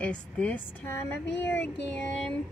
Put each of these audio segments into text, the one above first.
it's this time of year again.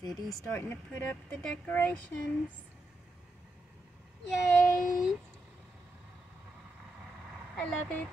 City's starting to put up the decorations. Yay! I love it.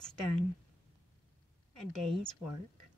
It's done. A day's work.